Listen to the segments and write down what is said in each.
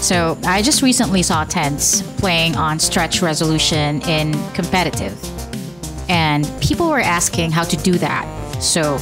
So I just recently saw TenZ playing on stretch resolution in competitive. And people were asking how to do that. So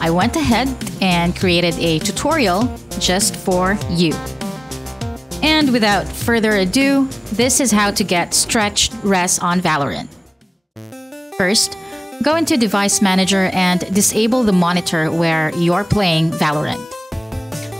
I went ahead and created a tutorial just for you. And without further ado, this is how to get stretched res on Valorant. First, go into Device Manager and disable the monitor where you're playing Valorant.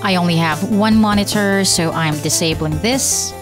I only have one monitor, so I'm disabling this.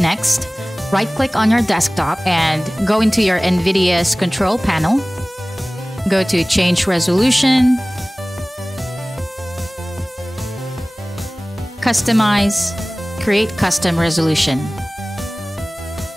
Next, right-click on your desktop and go into your NVIDIA's control panel. Go to Change Resolution, Customize, Create Custom Resolution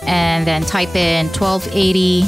and then type in 1280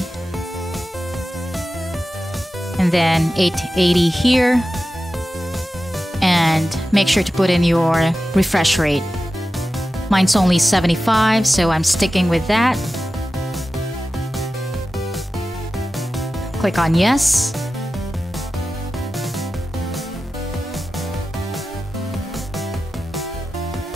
and then 880 here and make sure to put in your refresh rate. Mine's only 75, so I'm sticking with that. Click on yes.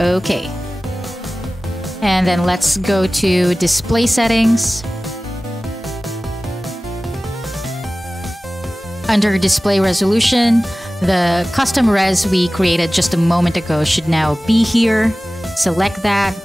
Okay. And then let's go to display settings. Under display resolution, the custom res we created just a moment ago should now be here. Select that.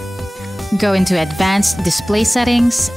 Go into advanced display settings.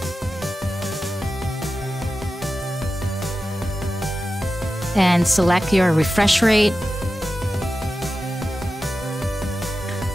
And select your refresh rate.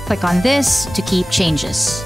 Click on this to keep changes.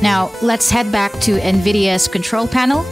Now, let's head back to NVIDIA's control panel.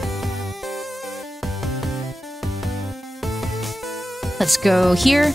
Let's go here,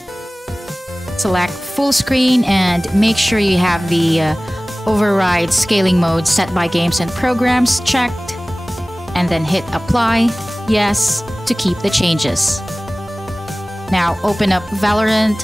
select full screen, and make sure you have the uh, override scaling mode set by games and programs checked, and then hit apply, yes, to keep the changes. Now open up Valorant,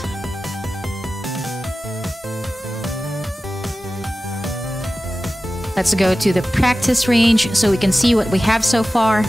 Let's go to the practice range so we can see what we have so far.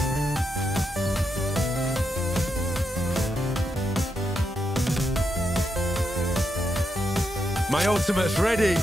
My ultimate's ready.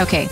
Okay,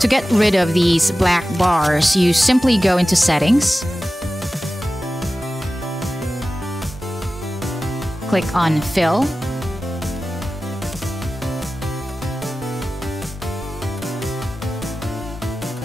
to get rid of these black bars, you simply go into settings. Click on fill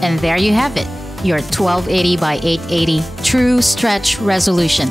And there you have it, your 1280 by 880 true stretch resolution.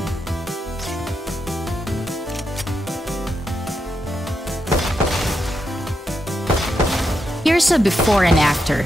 Here's a before and after.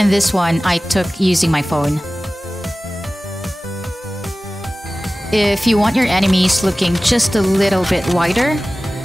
And this one I took using my phone. If you want your enemies looking just a little bit wider,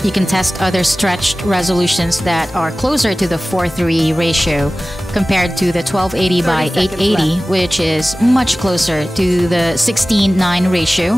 you can test other stretched resolutions that are closer to the 4:3 ratio compared to the 1280 by 880, left. which is much closer to the 16:9 ratio.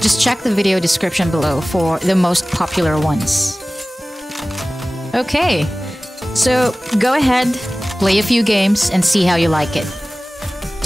Just check the video description below for the most popular ones. Okay, so go ahead, play a few games, and see how you like it.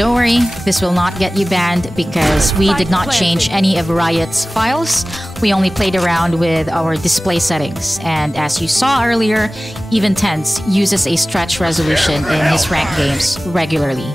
Don't worry, this will not get you banned because we did not change any of Riot's files. We only played around with our display settings. And as you saw earlier, even TenZ uses a stretch resolution in his ranked games regularly.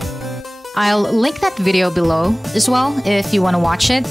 I'll link that video below as well if you want to watch it.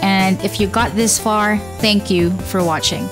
And if you got this far, thank you for watching.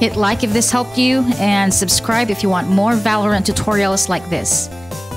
Hit like if this helped you, and subscribe if you want more Valorant tutorials like this.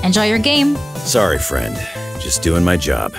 Enjoy your game! Sorry, friend. Just doing my job.